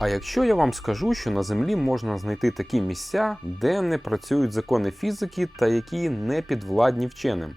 А якщо я вам скажу, що на землі можна знайти такі місця, де не працюють закони фізики та які не підвладні вченим,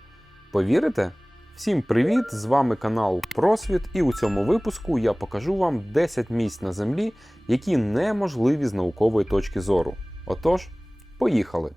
повірите? Всім привіт! З вами канал Просвіт, і у цьому випуску я покажу вам 10 місць на землі, які неможливі з наукової точки зору. Отож, поїхали!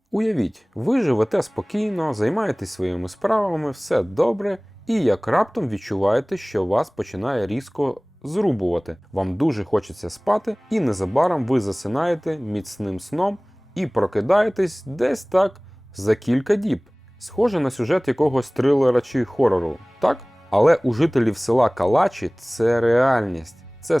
Уявіть, ви живете спокійно, займаєтесь своїми справами, все добре, і як раптом відчуваєте, що вас починає різко зрубувати. Вам дуже хочеться спати, і незабаром ви засинаєте міцним сном і прокидаєтесь десь так за кілька діб. Схоже на сюжет якогось трилера чи хорору, так? Але у жителів села Калачі це реальність. Це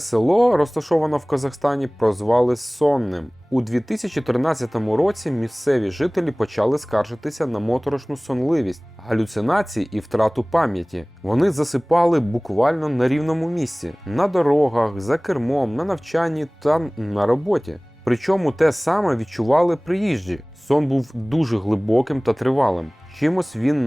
село, розташоване в Казахстані, прозвали сонним. У 2013 році місцеві жителі почали скаржитися на моторошну сонливість, галюцинації і втрату пам'яті. Вони засипали буквально на рівному місці, на дорогах, за кермом, на навчанні та на роботі. Причому те саме відчували приїжджі. Сон був дуже глибоким та тривалим. Чимось він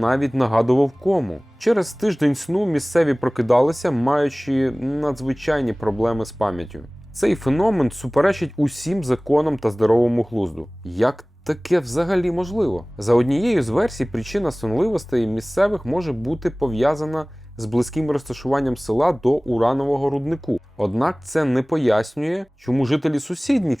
навіть нагадував кому. Через тиждень сну місцеві прокидалися, маючи надзвичайні проблеми з пам'яттю. Цей феномен суперечить усім законам та здоровому глузду. Як таке взагалі можливо? За однією з версій, причина сонливостей місцевих може бути пов'язана з близьким розташуванням села до уранового руднику. Однак це не пояснює, чому жителі сусідніх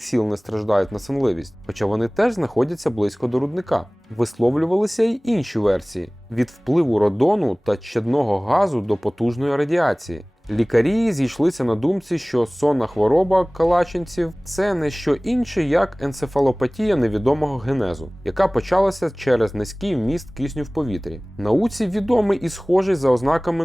сіл не страждають на сонливість, хоча вони теж знаходяться близько до рудника. Висловлювалися й інші версії: від впливу родону та чадного газу до потужної радіації. Лікарі зійшлися на думці, що сонна хвороба калачинців це не що інше, як енцефалопатія невідомого генезу, яка почалася через низький вміст кисню в повітрі. Науці відомий і схожий за ознаками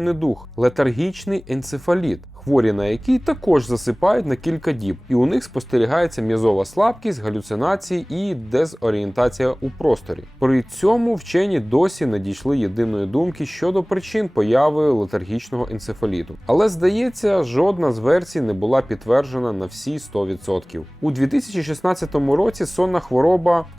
недух летаргічний енцефаліт. Хворі на який також засипають на кілька діб, і у них спостерігається м'язова слабкість, галюцинації і дезорієнтація у просторі. При цьому вчені досі не дійшли єдиної думки щодо причин появи летаргічного енцефаліту. Але здається, жодна з версій не була підтверджена на всі 100%. У 2016 році сонна хвороба в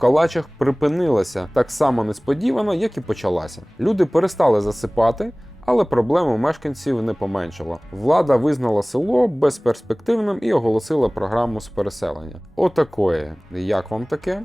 калачах припинилася так само несподівано, як і почалася. Люди перестали засипати. Але проблему мешканців не поменшало. Влада визнала село безперспективним і оголосила програму з переселення. Отакої. Як вам таке?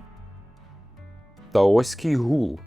Таоський гул.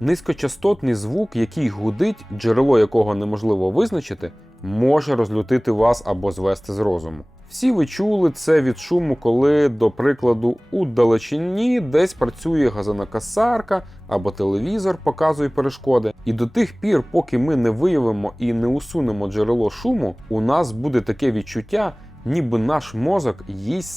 Низькочастотний звук, який гудить, джерело якого неможливо визначити, може розлютити вас або звести з розуму. Всі ви чули це від шуму, коли, до прикладу, у далечині десь працює газонокасарка або телевізор показує перешкоди. І до тих пір, поки ми не виявимо і не усунемо джерело шуму, у нас буде таке відчуття, ніби наш мозок їсть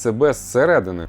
себе зсередини.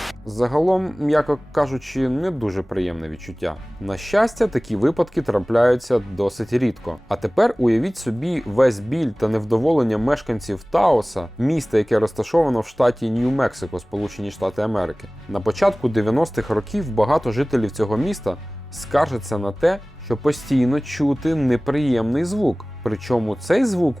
Загалом, м'яко кажучи, не дуже приємне відчуття. На щастя, такі випадки трапляються досить рідко. А тепер уявіть собі весь біль та невдоволення мешканців Таоса, міста, яке розташовано в штаті Нью-Мексико, Сполучені Штати Америки. На початку 90-х років багато жителів цього міста скаржаться на те, що постійно чути неприємний звук. Причому цей звук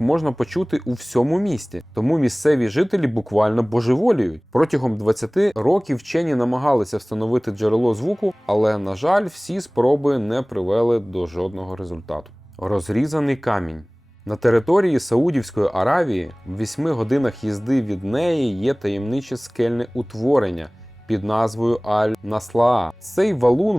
можна почути у всьому місті, тому місцеві жителі буквально божеволіють. Протягом 20 років вчені намагалися встановити джерело звуку, але, на жаль, всі спроби не привели до жодного результату. Розрізаний камінь. На території Саудівської Аравії в 8 годинах їзди від неї є таємниче скельне утворення під назвою Аль-Наслаа. Цей валун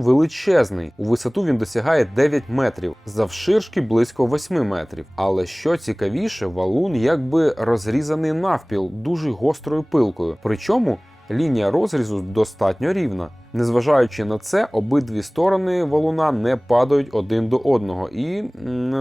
величезний. У висоту він досягає 9 метрів, завширшки близько 8 метрів. Але що цікавіше, валун якби розрізаний навпіл дуже гострою пилкою. Причому лінія розрізу достатньо рівна. Незважаючи на це, обидві сторони валуна не падають один до одного і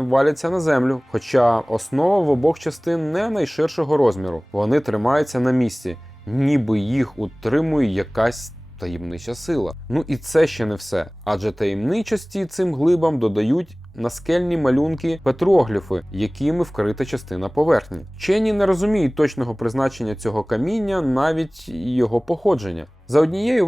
валяться на землю. Хоча основа в обох частин не найширшого розміру. Вони тримаються на місці ніби їх утримує якась таємнича сила. Ну і це ще не все. Адже таємничості цим глибам додають наскельні малюнки петрогліфи, якими вкрита частина поверхні. Вчені не розуміють точного призначення цього каміння, навіть його походження. За однією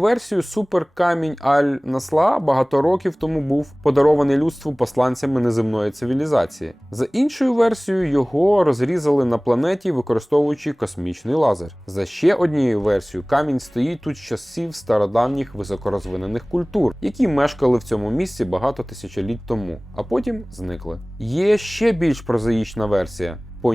версією, суперкамінь Аль-Насла багато років тому був подарований людству посланцями неземної цивілізації. За іншою версією, його розрізали на планеті, використовуючи космічний лазер. За ще однією версією, камінь стоїть тут з часів стародавніх високорозвинених культур, які мешкали в цьому місці багато тисячоліть тому, а потім зникли. Є ще більш прозаїчна версія. По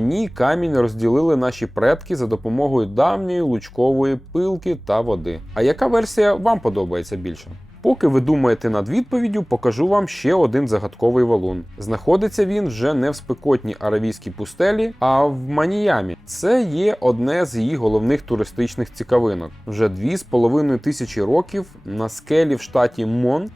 ній камінь розділили наші предки за допомогою давньої лучкової пилки та води. А яка версія вам подобається більше? Поки ви думаєте над відповіддю, покажу вам ще один загадковий валун. Знаходиться він вже не в спекотній аравійській пустелі, а в Маніямі. Це є одне з її головних туристичних цікавинок. Вже дві з половиною тисячі років на скелі в штаті Мон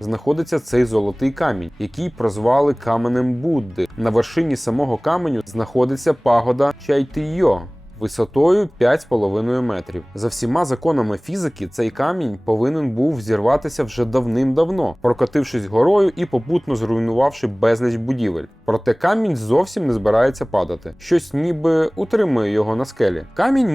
знаходиться цей золотий камінь, який прозвали каменем Будди. На вершині самого каменю знаходиться пагода Чайтийо висотою 5,5 метрів. За всіма законами фізики, цей камінь повинен був зірватися вже давним-давно, прокотившись горою і попутно зруйнувавши безліч будівель. Проте камінь зовсім не збирається падати. Щось ніби утримує його на скелі. Камінь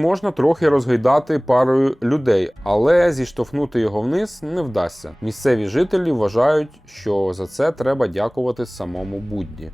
можна трохи розгойдати парою людей, але зіштовхнути його вниз не вдасться. Місцеві жителі вважають, що за це треба дякувати самому Будді.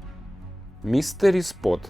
Містері Спот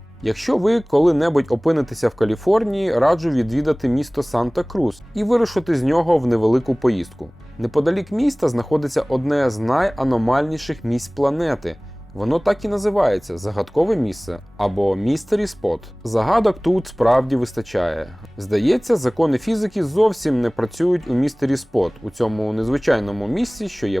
Якщо ви коли-небудь опинитеся в Каліфорнії, раджу відвідати місто Санта-Крус і вирушити з нього в невелику поїздку. Неподалік міста знаходиться одне з найаномальніших місць планети. Воно так і називається загадкове місце або містері спот. Загадок тут справді вистачає. Здається, закони фізики зовсім не працюють у містері спот у цьому незвичайному місці, що є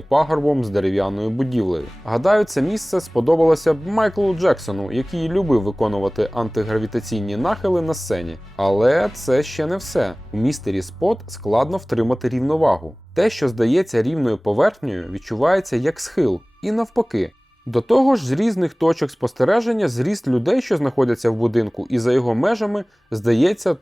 пагорбом з дерев'яною будівлею. Гадаю, це місце сподобалося б Майклу Джексону, який любив виконувати антигравітаційні нахили на сцені. Але це ще не все. У містері спот складно втримати рівновагу. Те, що здається рівною поверхнею, відчувається як схил, і навпаки. До того ж, з різних точок спостереження зріст людей, що знаходяться в будинку, і за його межами здається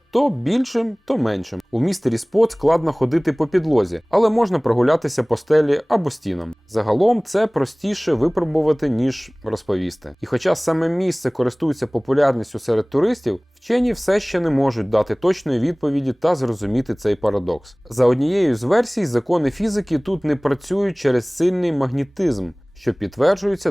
то більшим, то меншим. У містері спот складно ходити по підлозі, але можна прогулятися по стелі або стінам. Загалом це простіше випробувати, ніж розповісти. І хоча саме місце користується популярністю серед туристів, вчені все ще не можуть дати точної відповіді та зрозуміти цей парадокс. За однією з версій, закони фізики тут не працюють через сильний магнітизм що підтверджується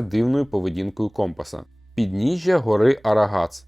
дивною поведінкою компаса. Підніжжя гори Арагац.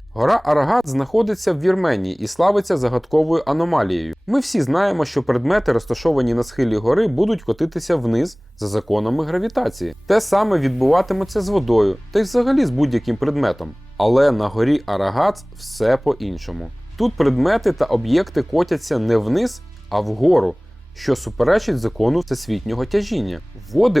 Гора Арагац знаходиться в Вірменії і славиться загадковою аномалією. Ми всі знаємо, що предмети, розташовані на схилі гори, будуть котитися вниз за законами гравітації. Те саме відбуватиметься з водою, та й взагалі з будь-яким предметом. Але на горі Арагац все по-іншому. Тут предмети та об'єкти котяться не вниз, а вгору, що суперечить закону всесвітнього тяжіння. Води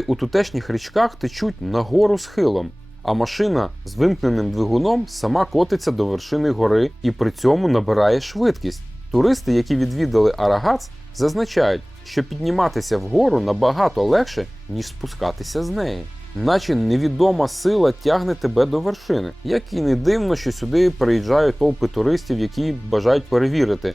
у тутешніх річках течуть нагору схилом, а машина з вимкненим двигуном сама котиться до вершини гори і при цьому набирає швидкість. Туристи, які відвідали Арагац, зазначають, що підніматися вгору набагато легше, ніж спускатися з неї. Наче невідома сила тягне тебе до вершини. Як і не дивно, що сюди приїжджають толпи туристів, які бажають перевірити,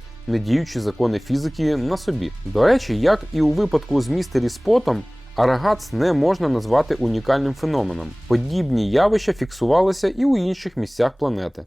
не діючі закони фізики на собі. До речі, як і у випадку з містері Спотом, Арагац не можна назвати унікальним феноменом. Подібні явища фіксувалися і у інших місцях планети.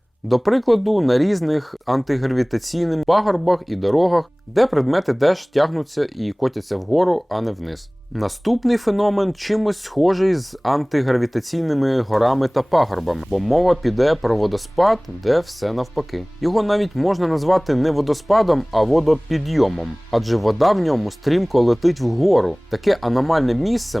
До прикладу, на різних антигравітаційних пагорбах і дорогах, де предмети теж тягнуться і котяться вгору, а не вниз. Наступний феномен чимось схожий з антигравітаційними горами та пагорбами, бо мова піде про водоспад, де все навпаки. Його навіть можна назвати не водоспадом, а водопідйомом, адже вода в ньому стрімко летить вгору. Таке аномальне місце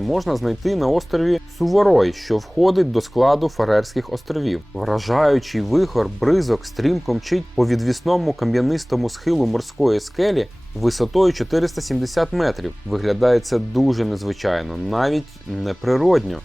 можна знайти на острові Суворой, що входить до складу Фарерських островів. Вражаючий вихор бризок стрімко мчить по відвісному кам'янистому схилу морської скелі висотою 470 метрів. Виглядає це дуже незвичайно, навіть неприродньо.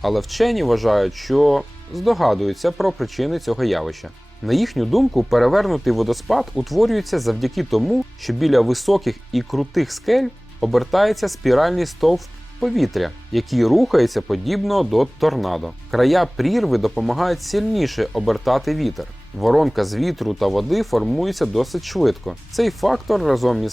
Але вчені вважають, що здогадуються про причини цього явища. На їхню думку, перевернутий водоспад утворюється завдяки тому, що біля високих і крутих скель обертається спіральний стовп повітря, який рухається подібно до торнадо. Края прірви допомагають сильніше обертати вітер. Воронка з вітру та води формується досить швидко. Цей фактор разом із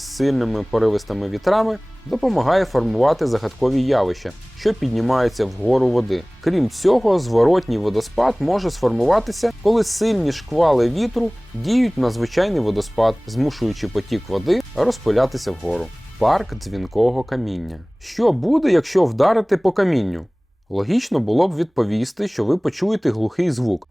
сильними поривистими вітрами допомагає формувати загадкові явища, що піднімаються вгору води. Крім цього, зворотній водоспад може сформуватися, коли сильні шквали вітру діють на звичайний водоспад, змушуючи потік води розпилятися вгору. Парк дзвінкого каміння. Що буде, якщо вдарити по камінню? Логічно було б відповісти, що ви почуєте глухий звук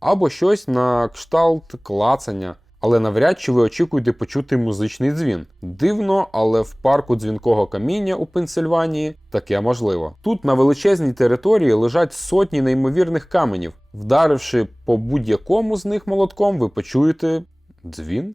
або щось на кшталт клацання. але навряд чи ви очікуєте почути музичний дзвін. Дивно, але в парку дзвінкого каміння у Пенсильванії таке можливо. Тут на величезній території лежать сотні неймовірних каменів. Вдаривши по будь-якому з них молотком, ви почуєте дзвін.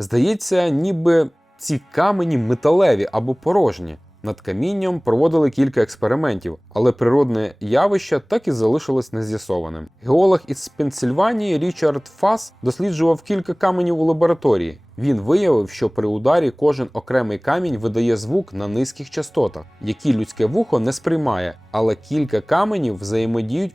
Здається, ніби ці камені металеві або порожні. Над камінням проводили кілька експериментів, але природне явище так і залишилось нез'ясованим. Геолог із Пенсильванії Річард Фас досліджував кілька каменів у лабораторії. Він виявив, що при ударі кожен окремий камінь видає звук на низьких частотах, які людське вухо не сприймає, але кілька каменів взаємодіють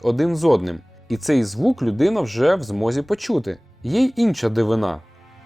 один з одним, і цей звук людина вже в змозі почути. Є й інша дивина.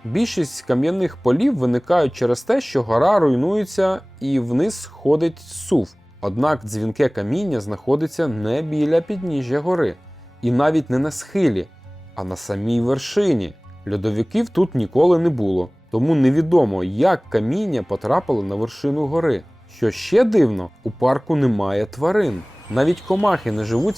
Більшість кам'яних полів виникають через те, що гора руйнується і вниз сходить сув. Однак дзвінке каміння знаходиться не біля підніжжя гори, і навіть не на схилі, а на самій вершині. Льодовиків тут ніколи не було, тому невідомо, як каміння потрапило на вершину гори. Що ще дивно, у парку немає тварин. Навіть комахи не живуть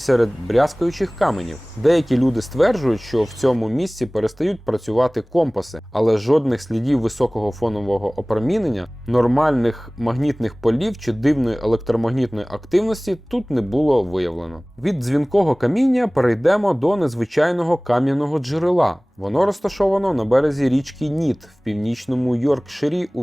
серед брязкаючих каменів. Деякі люди стверджують, що в цьому місці перестають працювати компаси, але жодних слідів високого фонового опромінення, нормальних магнітних полів чи дивної електромагнітної активності тут не було виявлено. Від дзвінкого каміння перейдемо до незвичайного кам'яного джерела. Воно розташовано на березі річки Ніт в північному Йоркширі у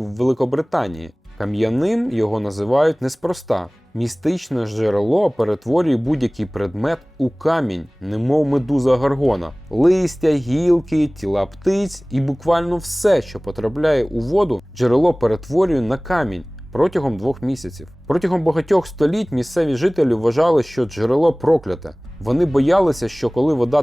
Великобританії. Кам'яним його називають неспроста. Містичне джерело перетворює будь-який предмет у камінь, немов медуза гаргона, листя, гілки, тіла птиць і буквально все, що потрапляє у воду, джерело перетворює на камінь. Протягом двох місяців. Протягом багатьох століть місцеві жителі вважали, що джерело прокляте. Вони боялися, що коли вода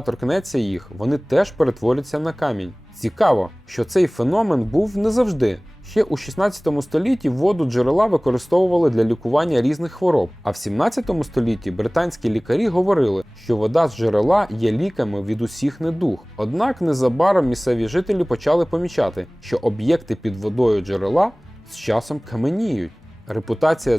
торкнеться їх, вони теж перетворяться на камінь. Цікаво, що цей феномен був не завжди. Ще у 16 столітті воду джерела використовували для лікування різних хвороб, а в 17 столітті британські лікарі говорили, що вода з джерела є ліками від усіх недуг. Однак незабаром місцеві жителі почали помічати, що об'єкти під водою джерела з часом каменіють. Репутація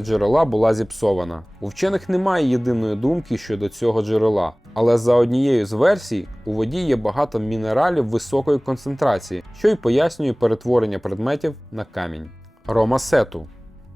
джерела була зіпсована. У вчених немає єдиної думки щодо цього джерела, але за однією з версій у воді є багато мінералів високої концентрації, що й пояснює перетворення предметів на камінь. Ромасету.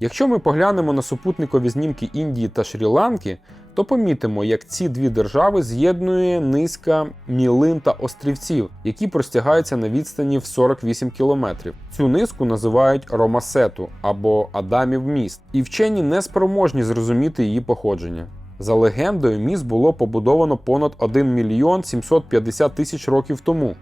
Якщо ми поглянемо на супутникові знімки Індії та Шрі-Ланки, то помітимо, як ці дві держави з'єднує низка мілин та острівців, які простягаються на відстані в 48 кілометрів. Цю низку називають Ромасету або Адамів міст, і вчені не спроможні зрозуміти її походження. За легендою, міст було побудовано понад 1 мільйон 750 тисяч років тому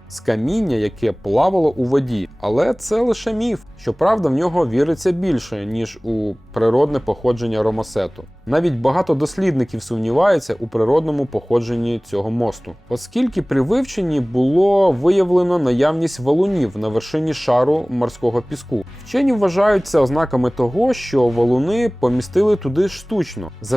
з каміння, яке плавало у воді. Але це лише міф. Щоправда, в нього віриться більше, ніж у природне походження Ромасету. Навіть багато дослідників сумніваються у природному походженні цього мосту, оскільки при вивченні було виявлено наявність валунів на вершині шару морського піску. Вчені вважають це ознаками того, що валуни помістили туди штучно. За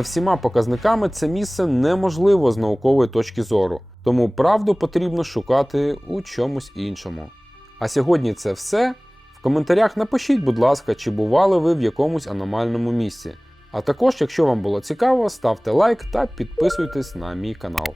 всіма показниками це місце неможливо з наукової точки зору, тому правду потрібно шукати у чомусь іншому. А сьогодні це все. В коментарях напишіть, будь ласка, чи бували ви в якомусь аномальному місці. А також, якщо вам було цікаво, ставте лайк та підписуйтесь на мій канал.